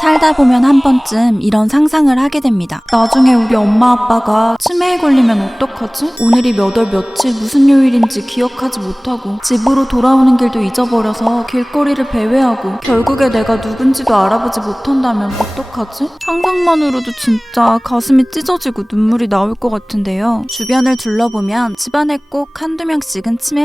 살다 보면 한 번쯤 이런 상상을 하게 됩니다. 나중에 우리 엄마 아빠가 치매에 걸리면 어떡하지? 오늘이 몇 월 며칠 무슨 요일인지 기억하지 못하고 집으로 돌아오는 길도 잊어버려서 길거리를 배회하고 결국에 내가 누군지도 알아보지 못한다면 어떡하지? 상상만으로도 진짜 가슴이 찢어지고 눈물이 나올 것 같은데요. 주변을 둘러보면 집안에 꼭 한두 명씩은 치매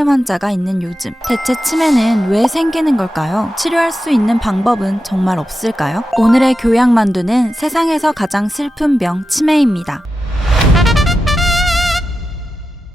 환자가 있는 요즘. 대체 치매는 왜 생기는 걸까요? 치료할 수 있는 방법은 정말 없을까요? 오늘의 교양 만두는 세상에서 가장 슬픈 병 치매입니다.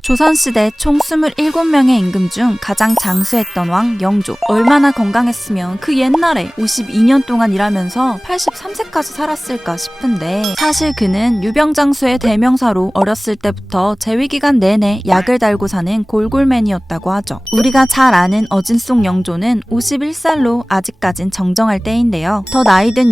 조선시대 총 27명의 임금 중 가장 장수했던 왕 영조. 얼마나 건강했으면 그 옛날에 52년 동안 일하면서 83세까지 살았을까 싶은데 사실 그는 유병장수의 대명사로 어렸을 때부터 재위기간 내내 약을 달고 사는 골골맨이었다고 하죠. 우리가 잘 아는 어진송 영조는 51살로 아직까진 정정할 때인데요. 더 나이 든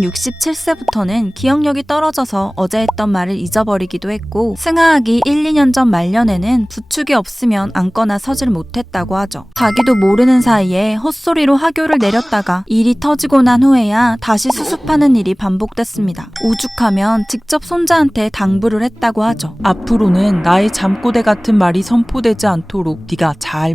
67세부터는 기억력이 떨어져서 어제 했던 말을 잊어버리기도 했고 승하하기 1, 2년 전 말년에는 부 축이 없으면 앉거나 서질 못했다고 하죠. 자기도 모르는 사이에 헛소리로 하교를 내렸다가 일이 터지고 난 후에야 다시 수습하는 일이 반복됐습니다. 오죽하면 직접 손자한테 당부를 했다고 하죠. 앞으로는 나의 잠꼬대 같은 말이 선포되지 않도록 네가 잘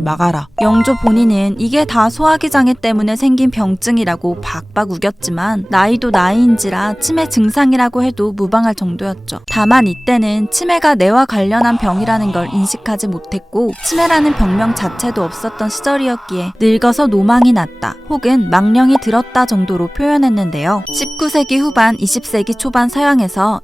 막아라. 영조 본인은 이게 다 소화기 장애 때문에 생긴 병증이라고 박박 우겼지만 나이도 나이인지라 치매 증상이라고 해도 무방할 정도였죠. 다만 이때는 치매가 뇌와 관련한 병이라는 걸 인식하지 못했고 치매라는 병명 자체도 없었던 시절이었기에 늙어서 노망이 났다 혹은 망령이 들었다 정도로 표현했는데요. 19세기 후반 20세기 초반 서양에서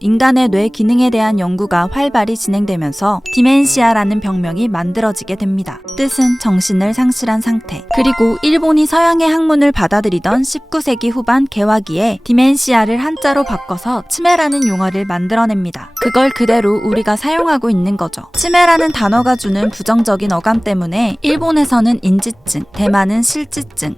인간의 뇌 기능에 대한 연구가 활발히 진행되면서 디멘시아라는 병명이 만들어지게 됩니다. 뜻은 정신을 상실한 상태. 그리고 일본이 서양의 학문을 받아들이던 19세기 후반 개화기에 디멘시아를 한자로 바꿔서 치매라는 용어를 만들어냅니다. 그걸 그대로 우리가 사용하고 있는 거죠. 치매라는 단어가 주는 부정적인 어감 때문에 일본에서는 인지증, 대만은 실지증,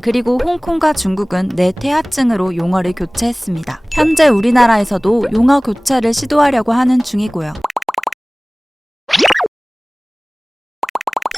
그리고 홍콩과 중국은 뇌퇴화증으로 용어를 교체했습니다. 현재 우리나라에서도 용어 교체를 시도하려고 하는 중이고요.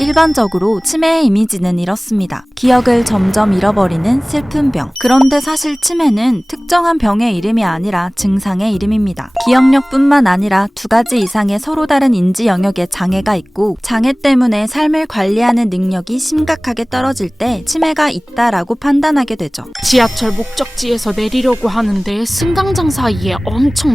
일반적으로 치매의 이미지는 이렇습니다. 기억을 점점 잃어버리는 슬픈 병. 그런데 사실 치매는 특정한 병의 이름이 아니라 증상의 이름입니다. 기억력뿐만 아니라 두 가지 이상의 서로 다른 인지 영역에 장애가 있고 장애 때문에 삶을 관리하는 능력이 심각하게 떨어질 때 치매가 있다라고 판단하게 되죠. 지하철 목적지에서 내리려고 하는데 승강장 사이에 엄청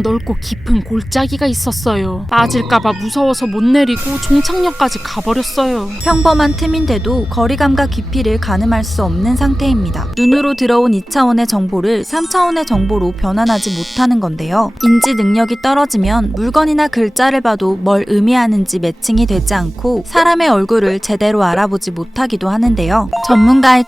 넓고 깊은 골짜기가 있었어요. 빠질까봐 무서워서 못 내리고 종착역까지 가버렸어요. 평범한 틈인데도 거리감과 깊이를 가늠할 수 없는 상태입니다. 눈으로 들어온 2차원의 정보를 3차원의 정보로 변환하지 못하는 건데요. 인지 능력이 떨어지면 물건이나 글자를 봐도 뭘 의미하는지 매칭이 되지 않고 사람의 얼굴을 제대로 알아보지 못하기도 하는데요. 전문가에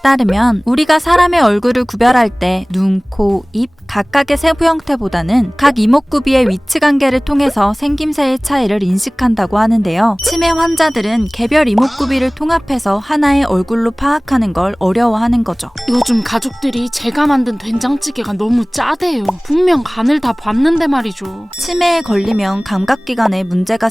따르면 우리가 사람의 얼굴을 구별할 때 눈, 코, 입, 각각의 세부 형태보다는 각 이목구비의 위치 관계를 통해서 생김새의 차이를 인식한다고 하는데요. 치매 환자들은 개별 이목구비 를 통합해서 하나의 얼굴로 파악하는 걸 어려워하는 거죠. 요즘 가족들이 제가 만든 된장찌개가 너무 짜대요. 분명 간을 다 봤는데 말이죠. 치매에 걸리면 감각기관에 문제가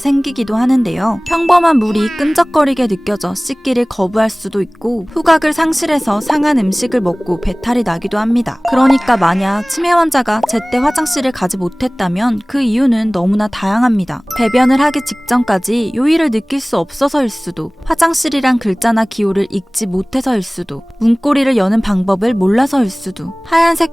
생기기도 하는데요. 평범한 물이 끈적거리게 느껴져 씻기를 거부할 수도 있고 후각을 상실해서 상한 음식을 먹고 배탈이 나기도 합니다. 그러니까 만약 치매 환자가 제때 화장실을 가지 못했다면 그 이유는 너무나 다양합니다. 배변을 하기 직전까지 요일을 느낄 수 없어서일 수도, 화 장실이란 글자나 기호를 읽지 못해서일 수도, 문고리를 여는 방법을 몰라서일 수도, 하얀색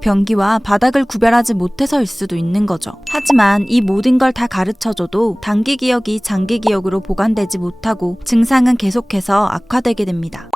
변기와 바닥을 구별하지 못해서일 수도 있는 거죠. 하지만 이 모든 걸 다 가르쳐줘도 단기 기억이 장기 기억으로 보관되지 못하고 증상은 계속해서 악화되게 됩니다.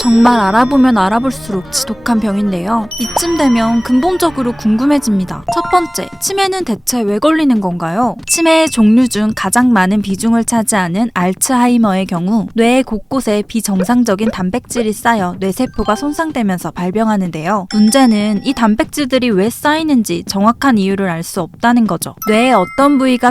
정말 알아보면 알아볼수록 지독한 병인데요. 이쯤 되면 근본적으로 궁금해집니다. 첫 번째, 치매는 대체 왜 걸리는 건가요? 치매의 종류 중 가장 많은 비중을 차지하는 알츠하이머의 경우 뇌의 곳곳에 비정상적인 단백질이 쌓여 뇌세포가 손상되면서 발병하는데요. 문제는 이 단백질들이 왜 쌓이는지 정확한 이유를 알 수 없다는 거죠. 뇌의 어떤 부위가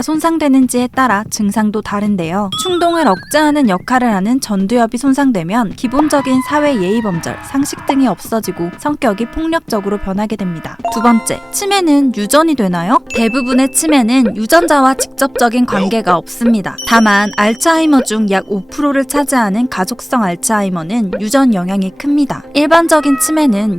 손상되는지에 따라 증상도 다른데요. 충동을 억제하는 역할을 하는 전두엽이 손상되면 기본적인 사회 사회 예의 범절, 상식 등이 없어지고 성격이 폭력적으로 변하게 됩니다. 두 번째, 치매는 유전이 되나요? 대부분의 치매는 유전자와 직접적인 관계가 없습니다. 다만 알츠하이머 중 약 5%를 차지하는 가족성 알츠하이머는 유전 영향이 큽니다. 일반적인 치매는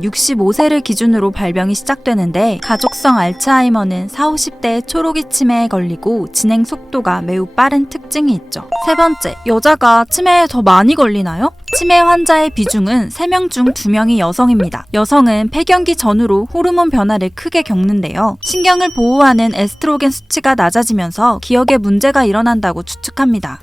65세를 기준으로 발병이 시작되는데 가족성 알츠하이머는 4, 50대의 초록이 치매에 걸리고 진행 속도가 매우 빠른 특징이 있죠. 세 번째, 여자가 치매에 더 많이 걸리나요? 치매 환자의 비중은 3명 중 2명이 여성입니다. 여성은 폐경기 전후로 호르몬 변화를 크게 겪는데요. 신경을 보호하는 에스트로겐 수치가 낮아지면서 기억에 문제가 일어난다고 추측합니다.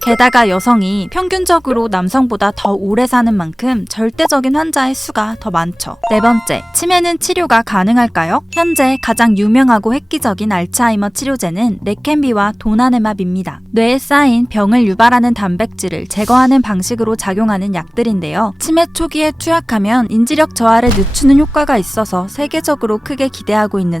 게다가 여성이 평균적으로 남성보다 더 오래 사는 만큼 절대적인 환자의 수가 더 많죠. 네 번째, 치매는 치료가 가능할까요? 현재 가장 유명하고 획기적인 알츠하이머 치료제는 레켄비와 도나네맙입니다. 뇌에 쌓인 병을 유발하는 단백질을 제거하는 방식으로 작용하는 약들인데요. 치매 초기에 투약하면 인지력 저하를 늦추는 효과가 있어서 세계적으로 크게 기대하고 있는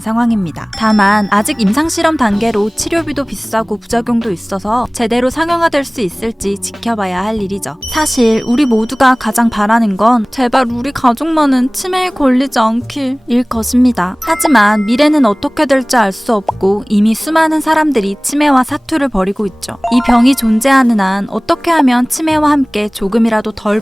상황입니다. 다만 아직 임상실험 단계로 치료비도 비싸고 부작용도 있어서 제대로 상용화될 수 있을지 지켜봐야 할 일이죠. 사실 우리 모두가 가장 바라는 건 제발 우리 가족만은 치매에 걸리지 않길 일 것입니다. 하지만 미래는 어떻게 될지 알 수 없고 이미 수많은 사람들이 치매와 사투를 벌이고 있죠. 이 병이 존재하는 한 어떻게 하면 치매와 함께 조금이라도 덜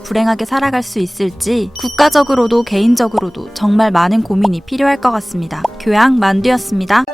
불행하게 살아갈 수 있을지 국가적으로도 개인적으로도 정말 많은 고민이 필요할 것 같습니다. 교양 만두였습니다.